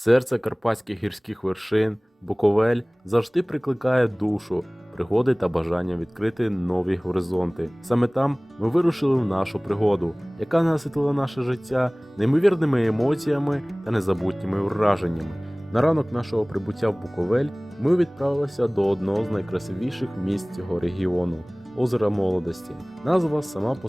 Серце карпатських гірських вершин, Буковель завжди прикликає душу, пригоди та бажання відкрити нові горизонти. Саме там ми вирушили в нашу пригоду, яка наситила наше життя неймовірними емоціями та незабутніми враженнями. На ранок нашого прибуття в Буковель ми відправилися до одного з найкрасивіших місць цього регіону озера молодості. Назва сама по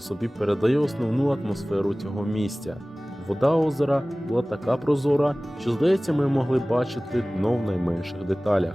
собі передає основну атмосферу цього місця. Вода озера була така прозора, що, здається, ми могли бачити дно в найменших деталях.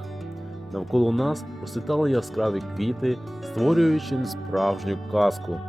Навколо нас розцвітали яскраві квіти, створюючи справжню казку.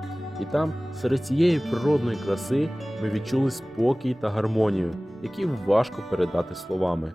І там, серед цієї природної краси, ми відчули спокій та гармонію, які важко передати словами.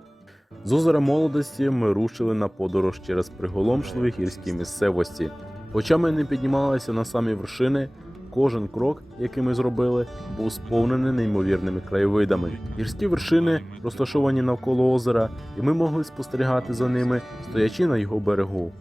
З озера молодості ми рушили на подорож через приголомшливі гірські місцевості. Хоча ми не піднімалися на самі вершини, кожен крок, який ми зробили, був сповнений неймовірними краєвидами. Гірські вершини розташовані навколо озера, і ми могли спостерігати за ними, стоячи на його берегу.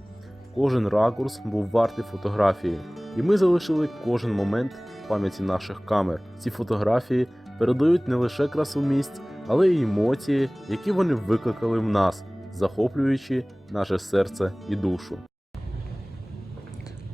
Кожен ракурс був вартий фотографії, і ми залишили кожен момент в пам'яті наших камер. Ці фотографії передають не лише красу місць, але й емоції, які вони викликали в нас, захоплюючи наше серце і душу.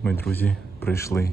Ми, друзі, прийшли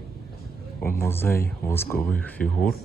музей воскових фігур.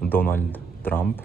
Дональд Трамп.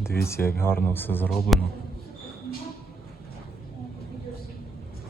Дивіться, як гарно все зроблено.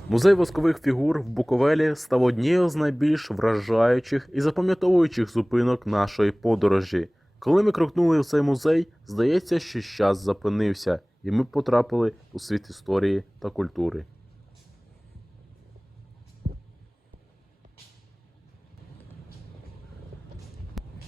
Музей воскових фігур в Буковелі став однією з найбільш вражаючих і запам'ятовуючих зупинок нашої подорожі. Коли ми крокнули в цей музей, здається, що час зупинився, і ми потрапили у світ історії та культури.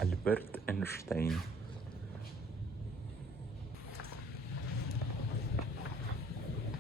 Альберт Ейнштейн.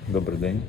Добрий день.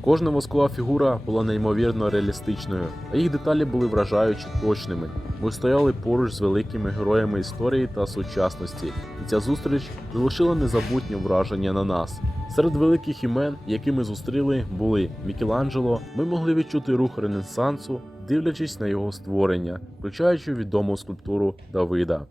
Кожна воскова фігура була неймовірно реалістичною, а їх деталі були вражаючи точними. Ми стояли поруч з великими героями історії та сучасності, і ця зустріч залишила незабутнє враження на нас. Серед великих імен, які ми зустріли, були Мікеланджело. Ми могли відчути рух Ренесансу, дивлячись на його створення, включаючи відому скульптуру Давида.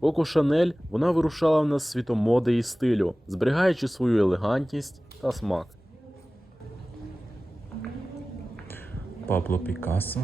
Коко Шанель вона вирушала в нас світом моди і стилю, зберігаючи свою елегантність та смак. Пабло Пікассо.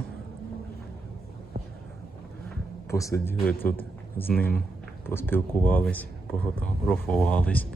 Посиділи тут з ним, поспілкувались, пофотографувались.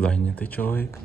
Зайнятий чоловік.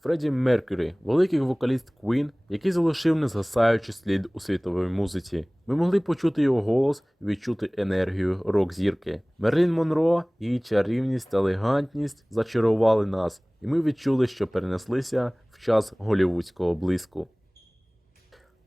Фредді Меркюрі, великий вокаліст Queen, який залишив незгасаючий слід у світовій музиці. Ми могли почути його голос і відчути енергію рок-зірки. Мерлін Монро, її чарівність та елегантність зачарували нас, і ми відчули, що перенеслися в час голівудського блиску.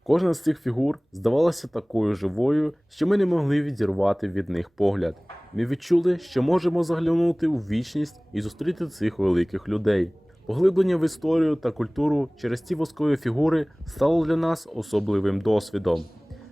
Кожна з цих фігур здавалася такою живою, що ми не могли відірвати від них погляд. Ми відчули, що можемо заглянути у вічність і зустріти цих великих людей. Поглиблення в історію та культуру через ці воскові фігури стало для нас особливим досвідом.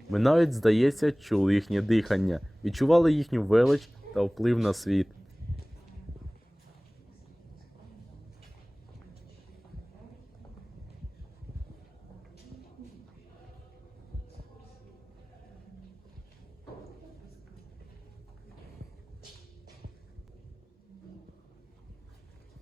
Ми навіть, здається, чули їхнє дихання, відчували їхню велич та вплив на світ.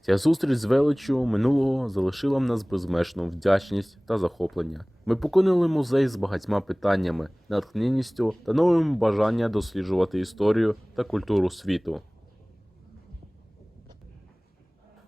Ця зустріч з величчю минулого залишила в нас безмежну вдячність та захоплення. Ми покинули музей з багатьма питаннями, натхненністю та новим бажання досліджувати історію та культуру світу.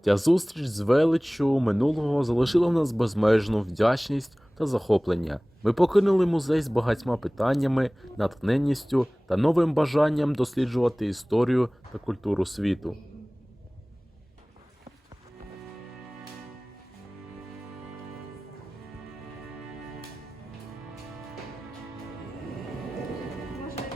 Ця зустріч з величчю минулого залишила в нас безмежну вдячність та захоплення. Ми покинули музей з багатьма питаннями, натхненністю та новим бажанням досліджувати історію та культуру світу.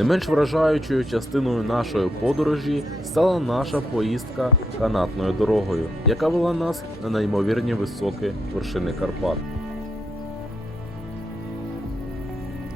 Не менш вражаючою частиною нашої подорожі стала наша поїздка канатною дорогою, яка вела нас на неймовірні високі вершини Карпат.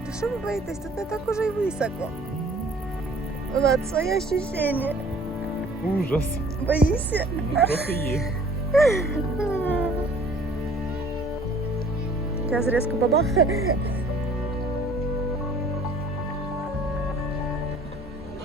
Да что вы боитесь? Тут не так уже и высоко. Влад, свои ощущения. Ужас. Боїшся? Ну, трохи є. Зараз різко бабах.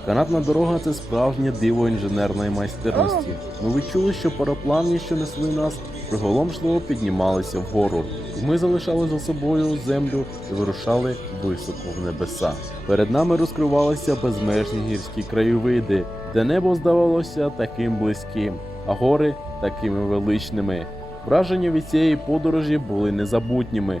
Канатна дорога це справжнє диво інженерної майстерності. Ми відчули, що параплани, що несли нас, приголомшливо піднімалися вгору, ми залишали за собою землю і вирушали високо в небеса. Перед нами розкривалися безмежні гірські краєвиди, де небо здавалося таким близьким, а гори такими величними. Враження від цієї подорожі були незабутніми.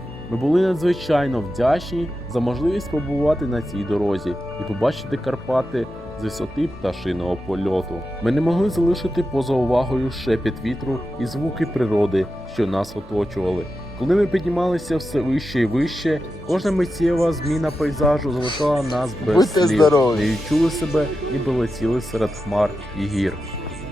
Ми були надзвичайно вдячні за можливість побувати на цій дорозі і побачити Карпати з висоти пташиного польоту. Ми не могли залишити поза увагою шепіт вітру і звуки природи, що нас оточували. Коли ми піднімалися все вище і вище, кожна миттєва зміна пейзажу залишала нас без Будьте слів. здорові! Ми відчули себе, ніби летіли серед хмар і гір.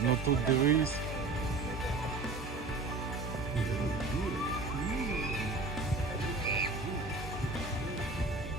Ну тут дивись.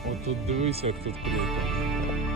От тут дивись, як тут круто.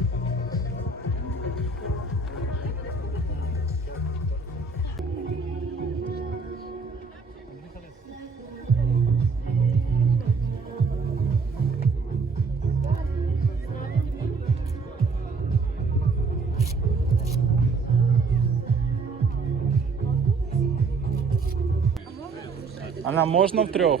Нам можна в трьох?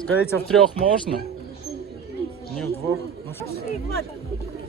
Скажите, в трех можно? Не в двох? Ну?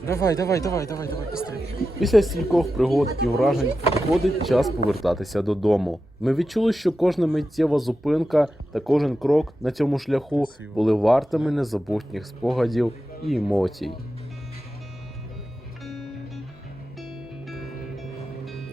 Давай, давай, давай, давай, давай, быстрее. Після стількох пригод і вражень приходить час повертатися додому. Ми відчули, що кожна миттєва зупинка та кожен крок на цьому шляху були вартими незабутніх спогадів і емоцій.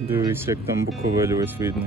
Дивись, як там Буковель ось видно.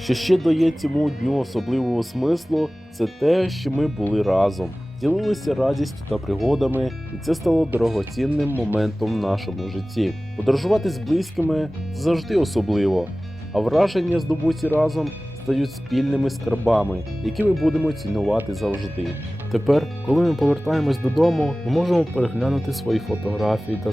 Що ще дає цьому дню особливого смислу, це те, що ми були разом, ділилися радістю та пригодами, і це стало дорогоцінним моментом в нашому житті. Подорожувати з близькими завжди особливо, а враження, здобуті разом, стають спільними скарбами, які ми будемо цінувати завжди. Тепер, коли ми повертаємось додому, ми можемо переглянути свої фотографії та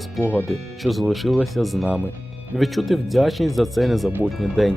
спогади, що залишилися з нами, відчути вдячність за цей незабутній день.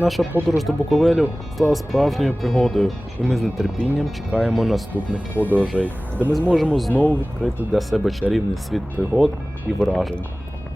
Наша подорож до Буковелю стала справжньою пригодою, і ми з нетерпінням чекаємо наступних подорожей, де ми зможемо знову відкрити для себе чарівний світ пригод і вражень.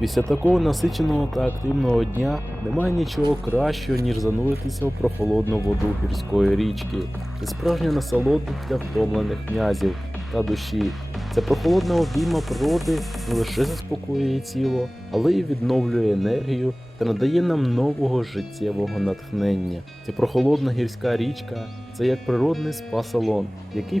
Після такого насиченого та активного дня немає нічого кращого, ніж зануритися в прохолодну воду гірської річки. Справжня насолода для втомлених князів та душі. Це прохолодна обійма природи не лише заспокоює тіло, але й відновлює енергію та надає нам нового життєвого натхнення. Ця прохолодна гірська річка це як природний спа-салон, який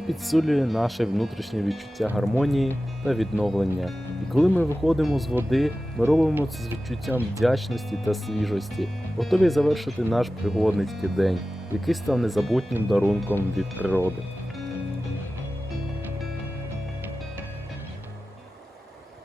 підсилює наше внутрішнє відчуття гармонії та відновлення. І коли ми виходимо з води, ми робимо це з відчуттям вдячності та свіжості, готові завершити наш пригодницький день, який став незабутнім дарунком від природи.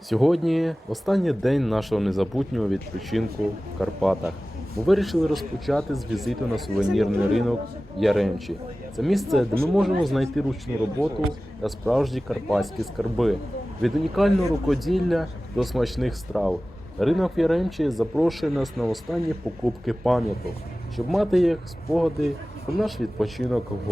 Сьогодні останній день нашого незабутнього відпочинку в Карпатах. Ми вирішили розпочати з візиту на сувенірний ринок Яремчі. Це місце, де ми можемо знайти ручну роботу та справжні карпатські скарби від унікального рукоділля до смачних страв. Ринок Яремчі запрошує нас на останні покупки пам'яток, щоб мати їх спогади про наш відпочинок в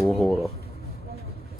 горах.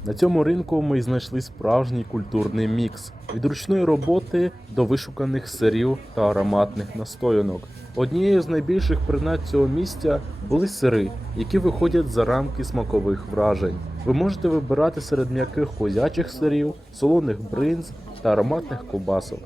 На цьому ринку ми знайшли справжній культурний мікс від ручної роботи до вишуканих сирів та ароматних настоянок. Однією з найбільших принад цього місця були сири, які виходять за рамки смакових вражень. Ви можете вибирати серед м'яких козячих сирів, солоних бринз та ароматних ковбасок.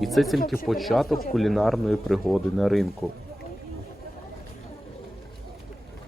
І це тільки початок кулінарної пригоди на ринку.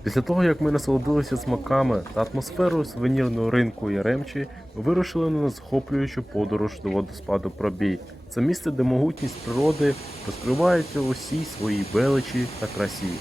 Після того, як ми насолодилися смаками та атмосферою сувенірного ринку Яремчі, ми вирушили на захоплюючу подорож до водоспаду Пробій. Це місце, де могутність природи розкривається усій своїй величі та красі.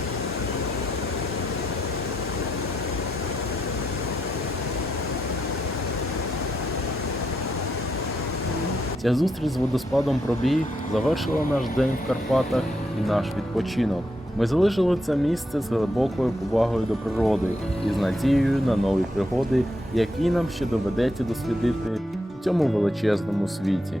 Ця зустріч з водоспадом Пробій завершила наш день в Карпатах і наш відпочинок. Ми залишили це місце з глибокою повагою до природи і з надією на нові пригоди, які нам ще доведеться дослідити в цьому величезному світі.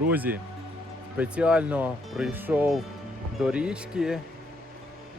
Друзі, спеціально прийшов до річки,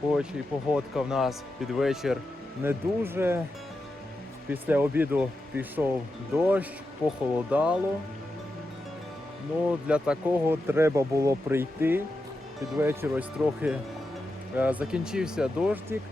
хоч і погодка в нас під вечір не дуже. Після обіду пішов дощ, похолодало. Ну, для такого треба було прийти. Під вечір ось трохи е, закінчився дощик,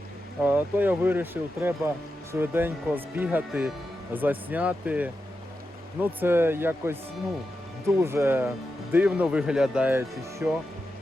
то я вирішив, треба швиденько збігати, засняти. Ну, це якось ну, дуже дивно виглядає, чи що.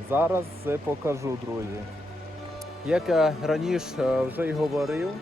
Зараз це покажу, друзі. Як я раніше е, вже й говорив, е,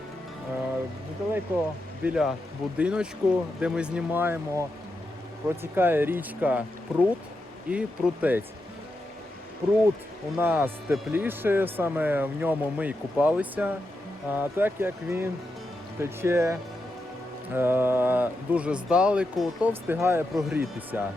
недалеко біля будиночку, де ми знімаємо, протікає річка Прут і Прутець. Прут у нас тепліше, саме в ньому ми і купалися, а так як він тече е, дуже здалеку, то встигає прогрітися.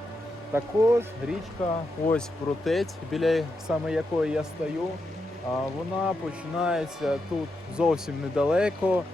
Також річка, ось протець, біля саме якої я стою, вона починається тут зовсім недалеко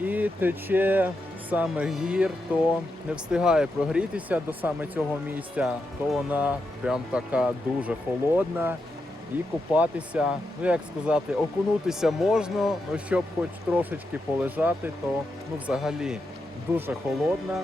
і тече саме гір, то не встигає прогрітися до саме цього місця, то вона прям така дуже холодна. І купатися, ну як сказати, окунутися можна, ну щоб хоч трошечки полежати, то ну взагалі дуже холодна.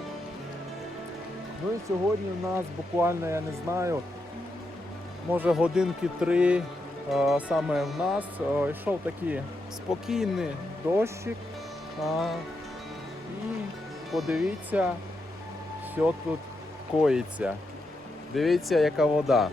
Ну і сьогодні у нас буквально, я не знаю, може годинки три е, саме в нас е, йшов такий спокійний дощик. І подивіться, що тут коїться. Дивіться, яка вода.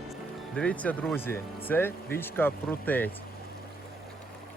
Дивіться, друзі, це річка Прутець.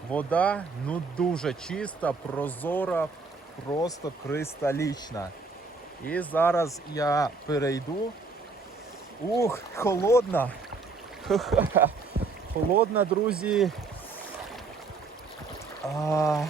Вода ну дуже чиста, прозора, просто кристалічна. І зараз я перейду. Ух, холодна. Холодна, друзі. А...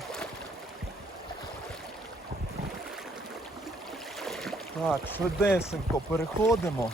Так, швидесенько переходимо.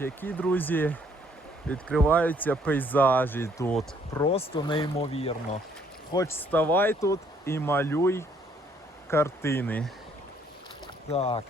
Які, друзі, відкриваються пейзажі тут. Просто неймовірно. Хоч ставай тут і малюй картини. Так.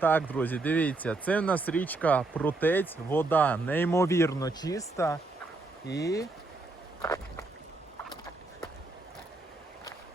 Так, друзі, дивіться, це в нас річка Прутець, вода неймовірно чиста і.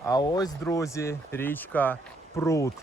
А ось, друзі, річка Прут.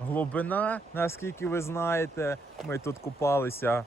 Глибина, наскільки ви знаєте, ми тут купалися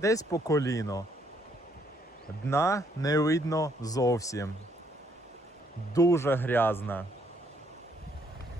десь по коліно. Дна не видно зовсім. Дуже грязна.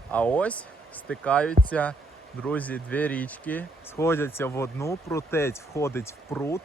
А ось стикаються, друзі, дві річки, сходяться в одну, прутець входить в прут.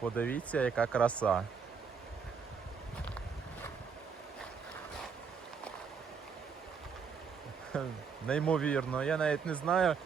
Подивіться, яка краса. Неймовірно, я навіть не знаю,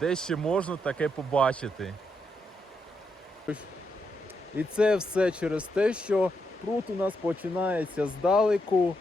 де ще можна таке побачити. І це все через те, що прут у нас починається здалеку,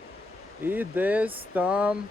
і десь там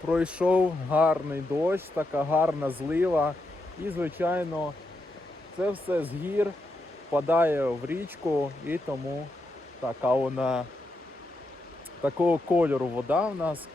пройшов гарний дощ, така гарна злива. І, звичайно, це все з гір впадає в річку, і тому така вона такого кольору вода в нас.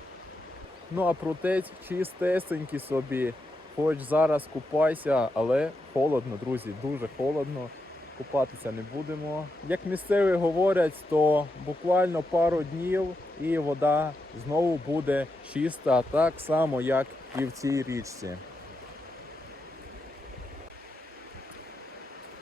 Ну а прутець чистесенький собі. Хоч зараз купайся, але холодно, друзі, дуже холодно. Купатися не будемо. Як місцеві говорять, то буквально пару днів і вода знову буде чиста, так само, як і в цій річці.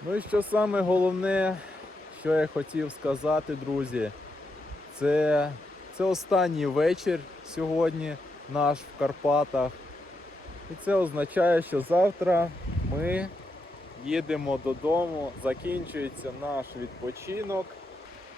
Ну і що саме головне, що я хотів сказати, друзі, це, це останній вечір сьогодні наш в Карпатах. І це означає, що завтра ми їдемо додому, закінчується наш відпочинок.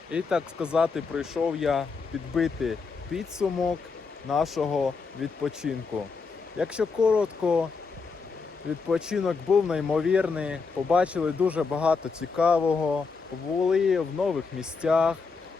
І так сказати, прийшов я підбити підсумок нашого відпочинку. Якщо коротко, відпочинок був неймовірний, побачили дуже багато цікавого, були в нових місцях,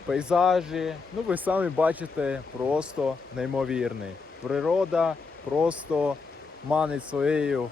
пейзажі. Ну, ви самі бачите, просто неймовірний. Природа просто манить своєю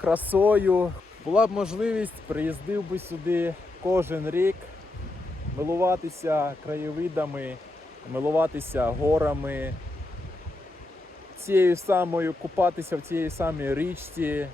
красою. Була б можливість, приїздив би сюди кожен рік, милуватися краєвидами, милуватися горами, цією самою, купатися в цій самій річці.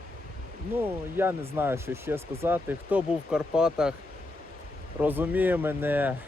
Ну, я не знаю, що ще сказати. Хто був в Карпатах, розуміє мене.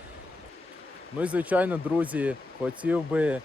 Ну і звичайно, друзі, хотів би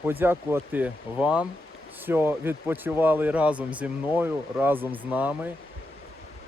подякувати вам, що відпочивали разом зі мною, разом з нами.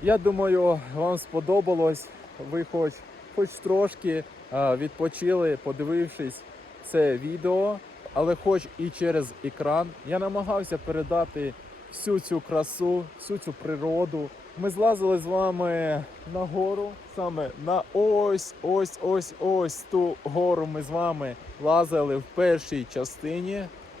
Я думаю, вам сподобалось. Ви хоч, хоч трошки відпочили, подивившись це відео, але хоч і через екран. Я намагався передати всю цю красу, всю цю природу. Ми злазили з вами на гору, саме на ось, ось, ось, ось ту гору ми з вами лазили в першій частині, в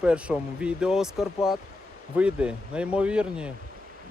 першому відео з Карпат. Види неймовірні.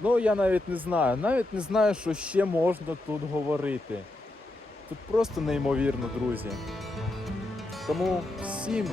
Ну я навіть не знаю, навіть не знаю, що ще можна тут говорити. Тут просто неймовірно, друзі. Тому всім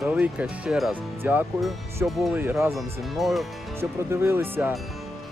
велике ще раз дякую, що були разом зі мною, що продивилися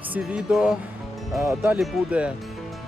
всі відео. Далі буде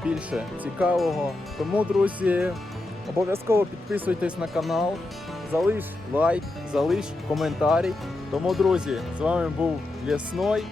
більше цікавого. Тому, друзі, обов'язково підписуйтесь на канал, залиш лайк, залиш коментарі. Тому, друзі, з вами був Лісной.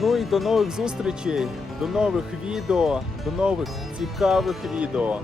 Ну і до нових зустрічей, до нових відео, до нових цікавих відео.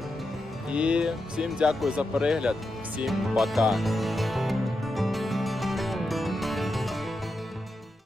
І всім дякую за перегляд, всім пока.